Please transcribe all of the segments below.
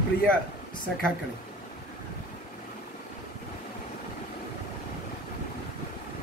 പ്രിയ സഖാക്കളെ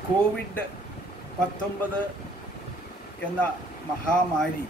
കോവിഡ് പത്തൊമ്പത് എന്ന മഹാമാരി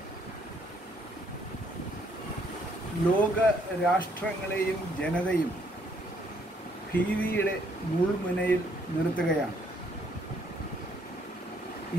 ലോക രാഷ്ട്രങ്ങളെയും ജനതയും ഭീതിയുടെ മുൾമുനയിൽ നിർത്തുകയാണ്.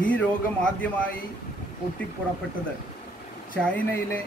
ഈ രോഗം ആദ്യമായി പൊട്ടിപ്പുറപ്പെട്ടത് ചൈനയിലെ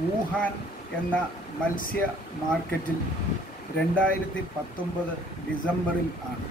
വുഹാൻ എന്ന മത്സ്യ മാർക്കറ്റിൽ രണ്ടായിരത്തി പത്തൊമ്പത് ഡിസംബറിൽ ആണ്.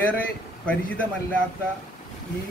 ഏറെ പരിചിതമല്ലാത്ത ഈ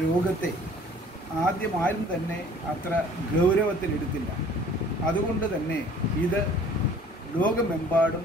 രോഗത്തെ ആദ്യം ആരും തന്നെ അത്ര ഗൗരവത്തിലെടുത്തില്ല. അതുകൊണ്ട് തന്നെ ഇത് ലോകമെമ്പാടും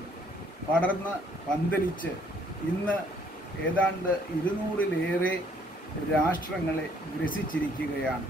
പടർന്ന് പന്തലിച്ച് ഇന്ന് ഏതാണ്ട് ഇരുന്നൂറിലേറെ രാഷ്ട്രങ്ങളെ ഗ്രസിച്ചിരിക്കുകയാണ്.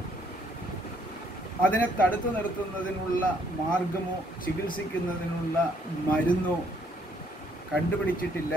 അതിനെ തടുത്തു നിർത്തുന്നതിനുള്ള മാർഗമോ ചികിത്സിക്കുന്നതിനുള്ള മരുന്നോ കണ്ടുപിടിച്ചിട്ടില്ല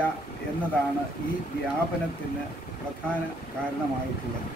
എന്നതാണ് ഈ വ്യാപനത്തിന് പ്രധാന കാരണമായിട്ടുള്ളത്.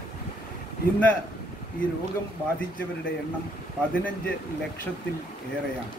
ഇന്ന് ഈ രോഗം ബാധിച്ചവരുടെ എണ്ണം പതിനഞ്ച് ലക്ഷത്തിൽ ഏറെയാണ്.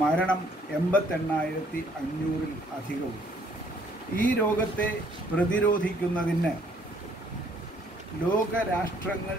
മരണം എൺപത്തെണ്ണായിരത്തി അഞ്ഞൂറിൽ അധികവും. ഈ രോഗത്തെ പ്രതിരോധിക്കുന്നതിന് ലോകരാഷ്ട്രങ്ങൾ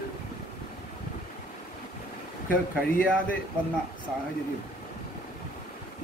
കഴിയാതെ വന്ന സാഹചര്യം.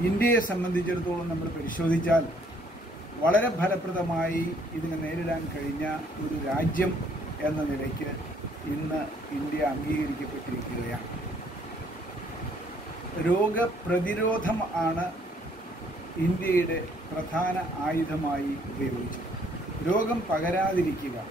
ഇന്ത്യയെ സംബന്ധിച്ചിടത്തോളം നമ്മൾ പരിശോധിച്ചാൽ വളരെ ഫലപ്രദമായി ഇതിനെ നേരിടാൻ കഴിഞ്ഞ ഒരു രാജ്യം എന്ന നിലയ്ക്ക് ഇന്ന് ഇന്ത്യ അംഗീകരിക്കപ്പെട്ടിരിക്കുകയാണ്. രോഗപ്രതിരോധം ആണ് ഇന്ത്യയുടെ പ്രധാന ആയുധമായി ഉപയോഗിച്ചത്. രോഗം പകരാതിരിക്കുക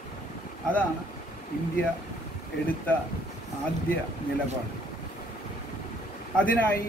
അതാണ് ഇന്ത്യ എടുത്ത ആദ്യ നിലപാട്. അതിനായി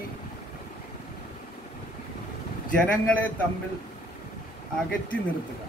ജനങ്ങളെ തമ്മിൽ അകറ്റി നിർത്തുക.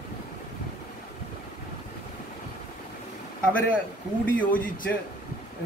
അവർ കൂടിയോജിച്ച്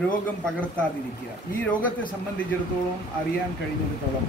രോഗം പകർത്താതിരിക്കുക. ഈ രോഗത്തെ സംബന്ധിച്ചിടത്തോളം അറിയാൻ കഴിഞ്ഞിടത്തോളം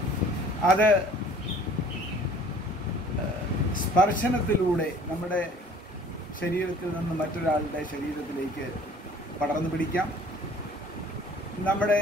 അത് സ്പർശനത്തിലൂടെ നമ്മുടെ ശരീരത്തിൽ നിന്ന് മറ്റൊരാളുടെ ശരീരത്തിലേക്ക് പടർന്നു പിടിക്കാം. നമ്മുടെ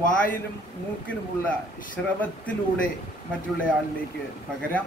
വായിലും മൂക്കിലുമുള്ള ശ്രവത്തിലൂടെ മറ്റുള്ള ആളിലേക്ക് പകരാം.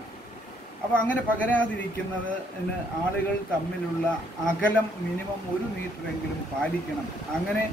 അപ്പോൾ അങ്ങനെ പകരാതിരിക്കുന്നതിന് ആളുകൾ തമ്മിലുള്ള അകലം മിനിമം ഒരു മീറ്ററെങ്കിലും പാലിക്കണം. അങ്ങനെ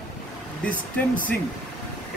ഡിസ്റ്റൻസിങ്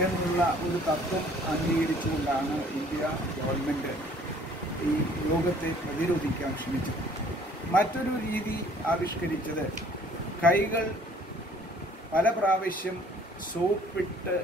എന്നുള്ള ഒരു തത്വം അംഗീകരിച്ചുകൊണ്ടാണ് ഇന്ത്യ ഗവൺമെന്റ് ഈ രോഗത്തെ പ്രതിരോധിക്കാൻ ശ്രമിച്ചത്. മറ്റൊരു രീതി ആവിഷ്കരിച്ചത് കൈകൾ പല പ്രാവശ്യം സോപ്പിട്ട്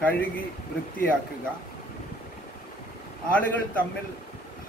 കഴുകി വൃത്തിയാക്കുക. ആളുകൾ തമ്മിൽ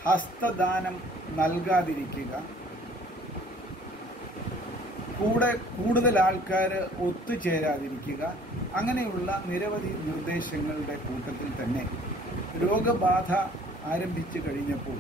ഹസ്തദാനം നൽകാതിരിക്കുക. കൂടെ കൂടുതൽ ആൾക്കാർ ഒത്തുചേരാതിരിക്കുക. അങ്ങനെയുള്ള നിരവധി നിർദ്ദേശങ്ങളുടെ കൂട്ടത്തിൽ തന്നെ രോഗബാധ ആരംഭിച്ചു കഴിഞ്ഞപ്പോൾ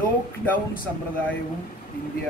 ലോക്ക്ഡൗൺ സമ്പ്രദായവും ഇന്ത്യ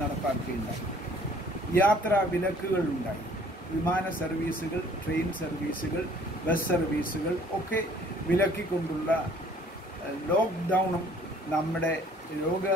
നടപ്പാക്കുകയുണ്ടായി യാത്രാ വിലക്കുകൾ ഉണ്ടായി. വിമാന സർവീസുകൾ ട്രെയിൻ സർവീസുകൾ ബസ് സർവീസുകൾ ഒക്കെ വിലക്കിക്കൊണ്ടുള്ള ലോക്ക്ഡൗണും നമ്മുടെ രോഗ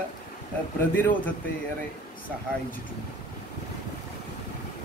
പ്രതിരോധത്തെ ഏറെ സഹായിച്ചിട്ടുണ്ട്.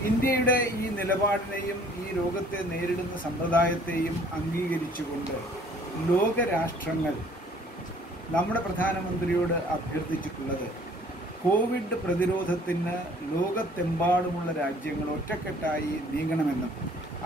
ഇന്ത്യയുടെ ഈ നിലപാടിനെയും ഈ രോഗത്തെ നേരിടുന്ന സമ്പ്രദായത്തെയും അംഗീകരിച്ചുകൊണ്ട് ലോകരാഷ്ട്രങ്ങൾ നമ്മുടെ പ്രധാനമന്ത്രിയോട് അഭ്യർത്ഥിച്ചിട്ടുള്ളത് കോവിഡ് പ്രതിരോധത്തിന് ലോകത്തെമ്പാടുമുള്ള രാജ്യങ്ങൾ ഒറ്റക്കെട്ടായി നീങ്ങണമെന്നും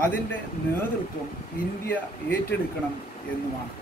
അതിന്റെ നേതൃത്വം ഇന്ത്യ ഏറ്റെടുക്കണം എന്നുമാണ്.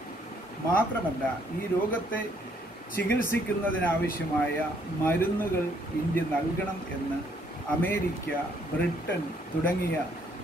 മാത്രമല്ല ഈ രോഗത്തെ ചികിത്സിക്കുന്നതിനാവശ്യമായ മരുന്നുകൾ ഇന്ത്യ നൽകണം എന്ന് അമേരിക്ക ബ്രിട്ടൻ തുടങ്ങിയ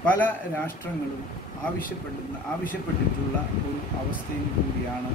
പല രാഷ്ട്രങ്ങളും ആവശ്യപ്പെടുന്ന ആവശ്യപ്പെട്ടിട്ടുള്ള ഒരു അവസ്ഥയും കൂടിയാണ്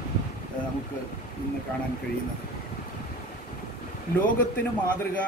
നമുക്ക് ഇന്ന് കാണാൻ കഴിയുന്നത്. ലോകത്തിന് മാതൃക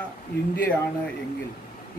ഇന്ത്യയാണ് എങ്കിൽ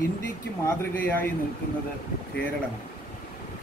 ഇന്ത്യയ്ക്ക് മാതൃകയായി നിൽക്കുന്നത് കേരളമാണ്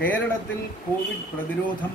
കേരളത്തിൽ കോവിഡ് പ്രതിരോധം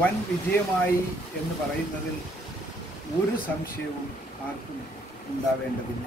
വൻ വിജയമായി എന്ന് പറയുന്നതിൽ ഒരു സംശയവും ആർക്കും ഉണ്ടാവേണ്ടതില്ല.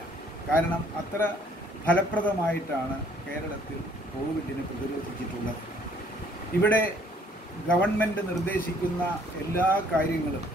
കാരണം അത്ര ഫലപ്രദമായിട്ടാണ് കേരളത്തിൽ കോവിഡിനെ പ്രതിരോധിച്ചിട്ടുള്ളത്. ഇവിടെ ഗവൺമെന്റ് നിർദ്ദേശിക്കുന്ന എല്ലാ കാര്യങ്ങളും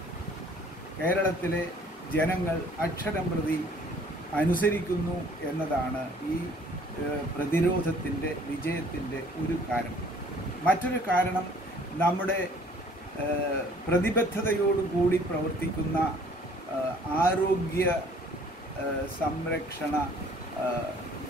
കേരളത്തിലെ ജനങ്ങൾ അക്ഷരം പ്രതി അനുസരിക്കുന്നു എന്നതാണ് ഈ പ്രതിരോധത്തിന്റെ വിജയത്തിന്റെ ഒരു കാരണം. മറ്റൊരു കാരണം നമ്മുടെ പ്രതിബദ്ധതയോടുകൂടി പ്രവർത്തിക്കുന്ന ആരോഗ്യ സംരക്ഷണ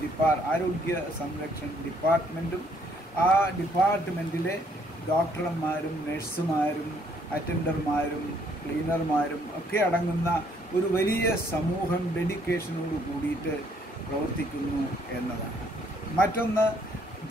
ഡിപ്പാർ ആരോഗ്യ സംരക്ഷണ ഡിപ്പാർട്ട്മെന്റും ആ ഡിപ്പാർട്ട്മെന്റിലെ ഡോക്ടർമാരും നഴ്സുമാരും അറ്റൻഡർമാരും ക്ലീനർമാരും ഒക്കെ അടങ്ങുന്ന ഒരു വലിയ സമൂഹം ഡെഡിക്കേഷനോട് കൂടിയിട്ട് പ്രവർത്തിക്കുന്നു എന്നതാണ്. മറ്റൊന്ന്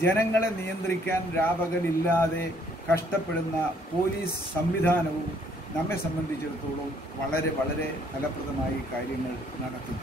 ജനങ്ങളെ നിയന്ത്രിക്കാൻ രാപകലില്ലാതെ കഷ്ടപ്പെടുന്ന പോലീസ് സംവിധാനവും നമ്മെ സംബന്ധിച്ചിടത്തോളം വളരെ വളരെ ഫലപ്രദമായി കാര്യങ്ങൾ നടത്തുന്നു.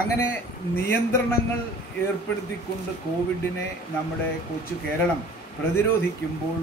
അങ്ങനെ നിയന്ത്രണങ്ങൾ ഏർപ്പെടുത്തിക്കൊണ്ട് കോവിഡിനെ നമ്മുടെ കൊച്ചു കേരളം പ്രതിരോധിക്കുമ്പോൾ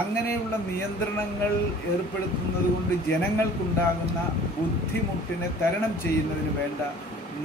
അങ്ങനെയുള്ള നിയന്ത്രണങ്ങൾ ഏർപ്പെടുത്തുന്നത് കൊണ്ട് ജനങ്ങൾക്കുണ്ടാകുന്ന ബുദ്ധിമുട്ടിനെ തരണം ചെയ്യുന്നതിന് വേണ്ട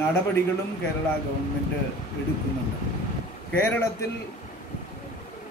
നടപടികളും കേരള ഗവൺമെന്റ് എടുക്കുന്നുണ്ട്. കേരളത്തിൽ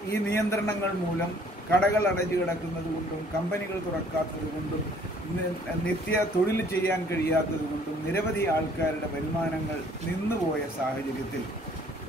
ഈ നിയന്ത്രണങ്ങൾ മൂലം കടകൾ അടഞ്ഞു കിടക്കുന്നത് കൊണ്ടും കമ്പനികൾ തുറക്കാത്തത് കൊണ്ടും നിത്യ തൊഴിൽ ചെയ്യാൻ കഴിയാത്തത് കൊണ്ടും നിരവധി ആൾക്കാരുടെ വരുമാനങ്ങൾ നിന്നുപോയ സാഹചര്യത്തിൽ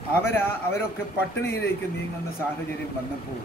അവരാ അവരൊക്കെ പട്ടിണിയിലേക്ക് നീങ്ങുന്ന സാഹചര്യം വന്നപ്പോൾ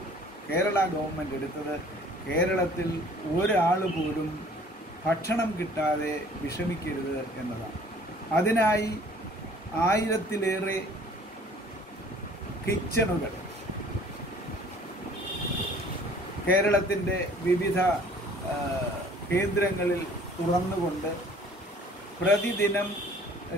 കേരള ഗവൺമെന്റ് എടുത്തത് കേരളത്തിൽ ഒരാൾ പോലും ഭക്ഷണം കിട്ടാതെ വിഷമിക്കരുത് എന്നതാണ്. അതിനായി ആയിരത്തിലേറെ കിച്ചണുകൾ കേരളത്തിന്റെ വിവിധ കേന്ദ്രങ്ങളിൽ തുറന്നുകൊണ്ട് പ്രതിദിനം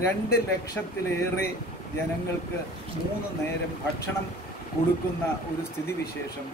രണ്ട് ലക്ഷത്തിലേറെ ജനങ്ങൾക്ക് മൂന്ന് നേരം ഭക്ഷണം കൊടുക്കുന്ന ഒരു സ്ഥിതിവിശേഷം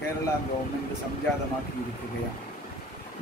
കേരള ഗവൺമെന്റ് സംജാതമാക്കിയിരിക്കുകയാണ്.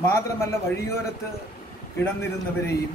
മാത്രമല്ല വഴിയോരത്ത് കിടന്നിരുന്നവരെയും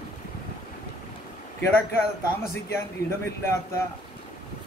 കിടക്ക താമസിക്കാൻ ഇടമില്ലാത്ത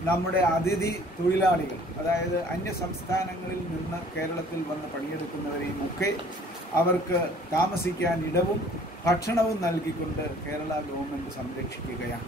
നമ്മുടെ അതിഥി തൊഴിലാളികൾ അതായത് അന്യ സംസ്ഥാനങ്ങളിൽ നിന്ന് കേരളത്തിൽ വന്ന് പണിയെടുക്കുന്നവരെയും ഒക്കെ അവർക്ക് താമസിക്കാൻ ഇടവും ഭക്ഷണവും നൽകിക്കൊണ്ട് കേരള ഗവൺമെന്റ് സംരക്ഷിക്കുകയാണ്.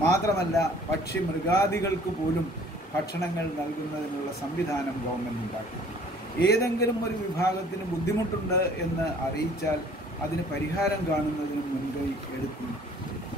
മാത്രമല്ല പക്ഷി മൃഗാദികൾക്ക് പോലും ഭക്ഷണങ്ങൾ നൽകുന്നതിനുള്ള സംവിധാനം ഗവൺമെന്റ് ഉണ്ടാക്കി. ഏതെങ്കിലും ഒരു വിഭാഗത്തിന് ബുദ്ധിമുട്ടുണ്ട് എന്ന് അറിയിച്ചാൽ അതിന് പരിഹാരം കാണുന്നതിന് മുൻകൈ എടുക്കുന്നു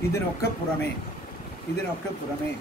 ഇതിനൊക്കെ പുറമേ ഇതിനൊക്കെ പുറമേ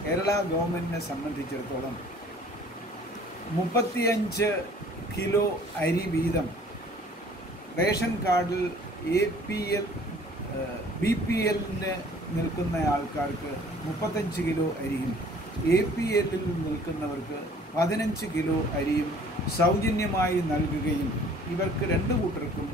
കേരള ഗവൺമെന്റിനെ സംബന്ധിച്ചിടത്തോളം മുപ്പത്തിയഞ്ച് കിലോ അരി വീതം റേഷൻ കാർഡിൽ A P L B P എല്ലിന് നിൽക്കുന്ന ആൾക്കാർക്ക് മുപ്പത്തഞ്ച് കിലോ അരിയും എ പി എല്ലിൽ നിൽക്കുന്നവർക്ക് പതിനഞ്ച് കിലോ അരിയും സൗജന്യമായി നൽകുകയും ഇവർക്ക് രണ്ട് കൂട്ടർക്കും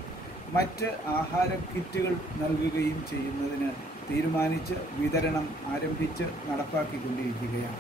മറ്റ് ആഹാര കിറ്റുകൾ നൽകുകയും ചെയ്യുന്നതിന് തീരുമാനിച്ച് വിതരണം ആരംഭിച്ച് നടപ്പാക്കിക്കൊണ്ടിരിക്കുകയാണ്.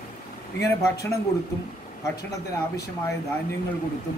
ഇങ്ങനെ ഭക്ഷണം കൊടുത്തും ഭക്ഷണത്തിന് ആവശ്യമായ ധാന്യങ്ങൾ കൊടുത്തും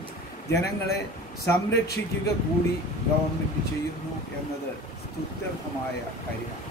ജനങ്ങളെ സംരക്ഷിക്കുക കൂടി ഗവൺമെന്റ് ചെയ്യുന്നു എന്നത് സ്തുത്യർഹമായ കാര്യമാണ്.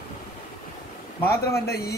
മാത്രമല്ല ഈ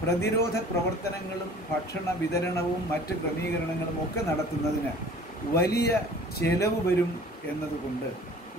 പ്രതിരോധ പ്രവർത്തനങ്ങളും ഭക്ഷണ വിതരണവും മറ്റ് ക്രമീകരണങ്ങളും ഒക്കെ നടത്തുന്നതിന് വലിയ ചെലവ് വരും എന്നതുകൊണ്ട്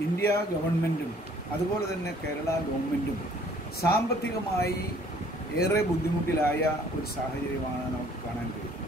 ഇന്ത്യ ഗവൺമെന്റും അതുപോലെ തന്നെ കേരള ഗവൺമെന്റും സാമ്പത്തികമായി ഏറെ ബുദ്ധിമുട്ടിലായ ഒരു സാഹചര്യമാണ് നമുക്ക് കാണാൻ കഴിയുന്നത്.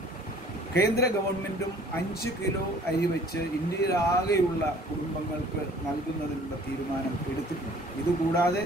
കേന്ദ്ര ഗവൺമെന്റും അഞ്ച് കിലോ അരി വെച്ച് ഇന്ത്യയിലാകെയുള്ള കുടുംബങ്ങൾക്ക് നൽകുന്നതിനുള്ള തീരുമാനം എടുത്തിട്ടുണ്ട്. ഇതുകൂടാതെ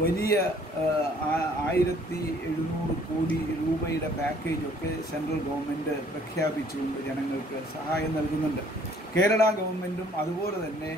വലിയ ആയിരത്തി എഴുന്നൂറ് കോടി രൂപയുടെ പാക്കേജൊക്കെ സെൻട്രൽ ഗവൺമെന്റ് പ്രഖ്യാപിച്ചുകൊണ്ട് ജനങ്ങൾക്ക് സഹായം നൽകുന്നുണ്ട്. കേരള ഗവൺമെന്റും അതുപോലെ തന്നെ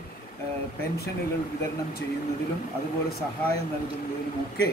പെൻഷനുകൾ വിതരണം ചെയ്യുന്നതിലും അതുപോലെ സഹായം നൽകുന്നതിലുമൊക്കെ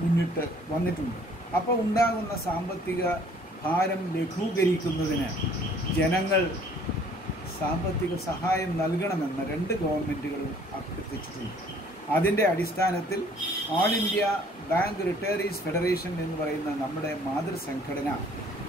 മുന്നിട്ട് വന്നിട്ടുണ്ട്. അപ്പോൾ ഉണ്ടാകുന്ന സാമ്പത്തിക ഭാരം ലഘൂകരിക്കുന്നതിന് ജനങ്ങൾ സാമ്പത്തിക സഹായം നൽകണമെന്ന് രണ്ട് ഗവൺമെന്റുകളും അഭ്യർത്ഥിച്ചിട്ടുണ്ട്. അതിന്റെ അടിസ്ഥാനത്തിൽ all India bank retirees federation എന്ന് പറയുന്ന നമ്മുടെ മാതൃസംഘടന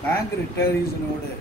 ബാങ്ക് റിട്ടയറീസിനോട്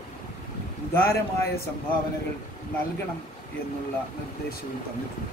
ഉദാരമായ സംഭാവനകൾ നൽകണം എന്നുള്ള നിർദ്ദേശവും തന്നിട്ടുണ്ട്.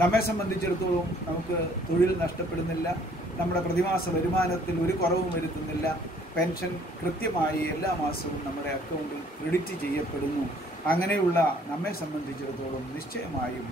നമ്മെ സംബന്ധിച്ചിടത്തോളം നമുക്ക് തൊഴിൽ നഷ്ടപ്പെടുന്നില്ല നമ്മുടെ പ്രതിമാസ വരുമാനത്തിൽ ഒരു കുറവും വരുത്തുന്നില്ല പെൻഷൻ കൃത്യമായി എല്ലാ മാസവും നമ്മുടെ അക്കൗണ്ടിൽ ക്രെഡിറ്റ് ചെയ്യപ്പെടുന്നു. അങ്ങനെയുള്ള നമ്മെ സംബന്ധിച്ചിടത്തോളം നിശ്ചയമായും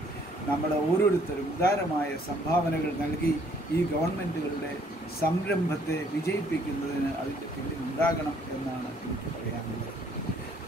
നമ്മൾ ഓരോരുത്തരും ഉദാരമായ സംഭാവനകൾ നൽകി ഈ ഗവൺമെന്റുകളുടെ സംരംഭത്തെ വിജയിപ്പിക്കുന്നതിന് അതിന്റെ പിന്നിൽ ഉണ്ടാകണം എന്നാണ് എനിക്ക് പറയാനുള്ളത്.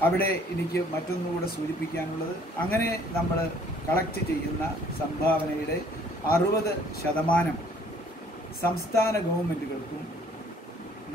അവിടെ എനിക്ക് മറ്റൊന്നുകൂടെ സൂചിപ്പിക്കാനുള്ളത് അങ്ങനെ നമ്മൾ കളക്ട് ചെയ്യുന്ന സംഭാവനയുടെ അറുപത് ശതമാനം സംസ്ഥാന ഗവൺമെന്റുകൾക്കും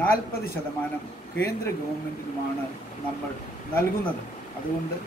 നാൽപ്പത് ശതമാനം കേന്ദ്ര ഗവൺമെന്റിനുമാണ് നമ്മൾ നൽകുന്നത്. അതുകൊണ്ട്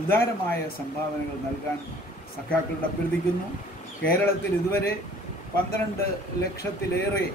ഉദാരമായ സംഭാവനകൾ നൽകാൻ സഖാക്കളോട് അഭ്യർത്ഥിക്കുന്നു. കേരളത്തിൽ ഇതുവരെ പന്ത്രണ്ട് ലക്ഷത്തിലേറെ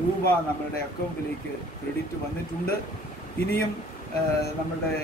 രൂപ നമ്മളുടെ അക്കൗണ്ടിലേക്ക് ക്രെഡിറ്റ് വന്നിട്ടുണ്ട്. ഇനിയും നമ്മുടെ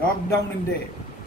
ലോക്ക്ഡൗണിന്റെ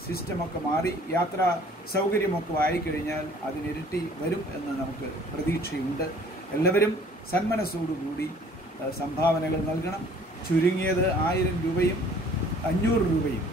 സിസ്റ്റമൊക്കെ മാറി യാത്രാ സൗകര്യമൊക്കെ ആയിക്കഴിഞ്ഞാൽ അതിനിരട്ടി വരും എന്ന് നമുക്ക് പ്രതീക്ഷയുണ്ട്. എല്ലാവരും സന്മനസ്സോടുകൂടി സംഭാവനകൾ നൽകണം. ചുരുങ്ങിയത് ആയിരം രൂപയും അഞ്ഞൂറ് രൂപയും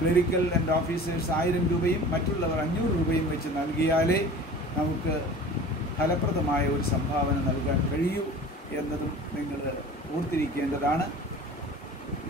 ക്ലറിക്കൽ ആൻഡ് ഓഫീസേഴ്സ് ആയിരം രൂപയും മറ്റുള്ളവർ അഞ്ഞൂറ് രൂപയും വെച്ച് നൽകിയാലേ നമുക്ക് ഫലപ്രദമായ ഒരു സംഭാവന നൽകാൻ കഴിയൂ എന്നതും നിങ്ങൾ ഓർത്തിരിക്കേണ്ടതാണ്.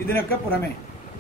ഇതിനൊക്കെ പുറമെ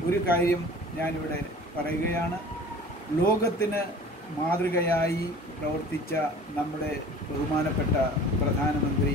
ഒരു കാര്യം ഞാനിവിടെ പറയുകയാണ്. ലോകത്തിന് മാതൃകയായി പ്രവർത്തിച്ച നമ്മുടെ ബഹുമാനപ്പെട്ട പ്രധാനമന്ത്രി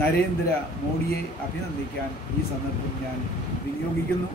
നരേന്ദ്ര മോഡിയെ അഭിനന്ദിക്കാൻ ഈ സന്ദർഭം ഞാൻ വിനിയോഗിക്കുന്നു.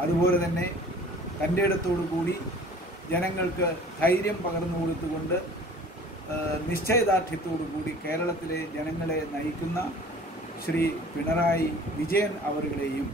അതുപോലെ തന്നെ തന്റെ ഇടത്തോടു കൂടി ജനങ്ങൾക്ക് ധൈര്യം പകർന്നു കൊടുത്തുകൊണ്ട് നിശ്ചയദാർഢ്യത്തോടു കൂടി കേരളത്തിലെ ജനങ്ങളെ നയിക്കുന്ന ശ്രീ പിണറായി വിജയൻ അവരുടെയും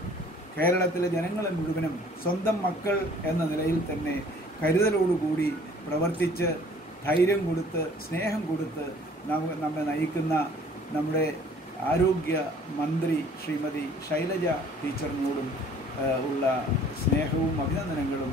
കേരളത്തിലെ ജനങ്ങളെ മുഴുവനും സ്വന്തം മക്കൾ എന്ന നിലയിൽ തന്നെ കരുതലോടുകൂടി പ്രവർത്തിച്ച് ധൈര്യം കൊടുത്ത് സ്നേഹം കൊടുത്ത് നമ്മെ നയിക്കുന്ന നമ്മുടെ ആരോഗ്യ മന്ത്രി ശ്രീമതി ശൈലജ ടീച്ചറിനോടും ഉള്ള സ്നേഹവും അഭിനന്ദനങ്ങളും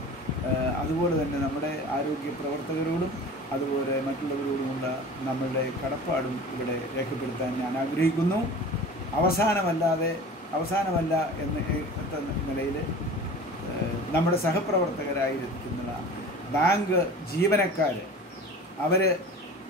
അതുപോലെ തന്നെ നമ്മുടെ ആരോഗ്യ പ്രവർത്തകരോടും അതുപോലെ മറ്റുള്ളവരോടുമുള്ള നമ്മളുടെ കടപ്പാടും ഇവിടെ രേഖപ്പെടുത്താൻ ഞാൻ ആഗ്രഹിക്കുന്നു. അവസാനമല്ലാതെ അവസാനമല്ല എന്ന നിലയിൽ നമ്മുടെ സഹപ്രവർത്തകരായിരിക്കുന്ന ബാങ്ക് ജീവനക്കാർ അവർ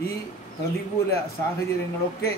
ഈ പ്രതികൂല സാഹചര്യങ്ങളൊക്കെ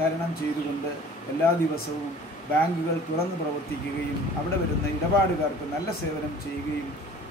തരണം ചെയ്തുകൊണ്ട് എല്ലാ ദിവസവും ബാങ്കുകൾ തുറന്ന് പ്രവർത്തിക്കുകയും അവിടെ വരുന്ന ഇടപാടുകാർക്ക് നല്ല സേവനം ചെയ്യുകയും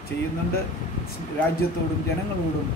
ചെയ്യുന്നുണ്ട്. രാജ്യത്തോടും ജനങ്ങളോടും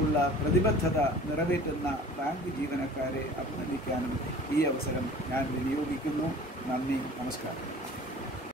ഉള്ള പ്രതിബദ്ധത നിറവേറ്റുന്ന ബാങ്ക് ജീവനക്കാരെ അഭിനന്ദിക്കാനും ഈ അവസരം ഞാൻ വിനിയോഗിക്കുന്നു. നന്ദി നമസ്കാരം.